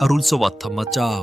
อรุณสวัสดิ์ธรรมเจ้า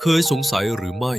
เคยสงสัยหรือไม่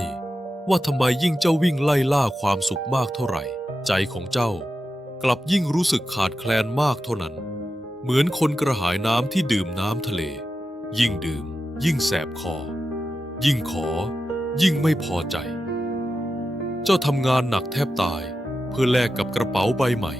ว่าทำไมยิ่งเจ้าวิ่งไล่ล่าความสุขมากเท่าไหร่ ใจของเจ้ากลับยิ่งรู้สึกขาดแคลนมากเท่านั้น เหมือนคนกระหายน้ำที่ดื่มน้ำทะเล ยิ่งดื่ม ยิ่งแสบคอ ยิ่งขอ ยิ่งไม่พอใจ เจ้าทำงานหนักแทบตาย เพื่อแลกกับกระเป๋าใบใหม่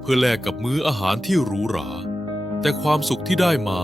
เพื่อแลกกับมื้ออาหารที่หรูหรา แต่ความสุขที่ได้มา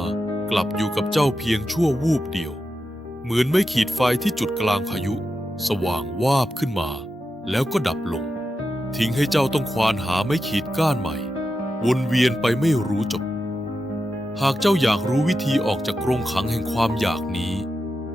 กลับอยู่กับเจ้าเพียงชั่ววูบเดียว เหมือนไม่ขีดไฟที่จุดกลางพายุ สว่างวาบขึ้นมา แล้วก็ดับลง ทิ้งให้เจ้าต้องควานหาไม่ขีดก้านใหม่ วนเวียนไปไม่รู้จบ หากเจ้าอยากรู้วิธีออกจากกรงขังแห่งความอยากนี้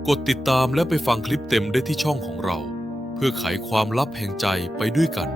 กดติดตามและไปฟังคลิปเต็มได้ที่ช่องของเรา เพื่อไขความลับแห่งใจไปด้วยกัน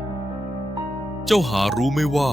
เจ้าหารู้ไหม่ว่า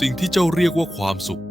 สิ่งที่เจ้าเรียกว่าความสุข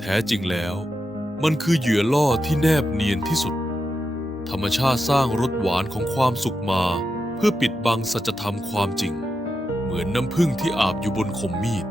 แท้จริงแล้ว มันคือเหยื่อล่อที่แนบเนียนที่สุด ธรรมชาติสร้างรสหวานของความสุขมา เพื่อปิดบังสัจธรรมความจริง เหมือนน้ำผึ้งที่อาบอยู่บนคมมีด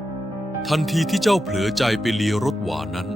ทันทีที่เจ้าเผลอใจไปเลียรสหวานนั้น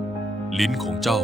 ลิ้นของเจ้า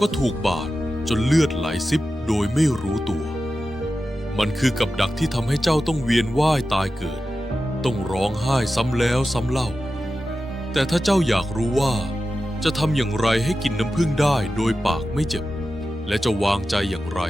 ก็ถูกบาดจนเลือดไหลซิบโดยไม่รู้ตัว มันคือกับดักที่ทำให้เจ้าต้องเวียนว่ายตายเกิด ต้องร้องไห้ซ้ำแล้วซ้ำเล่า แต่ถ้าเจ้าอยากรู้ว่า จะทำอย่างไรให้กินน้ำผึ้งได้โดยปากไม่เจ็บ และจะวางใจอย่างไร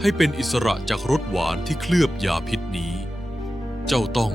ให้เป็นอิสระจากรสหวานที่เคลือบยาพิษนี้ เจ้าต้อง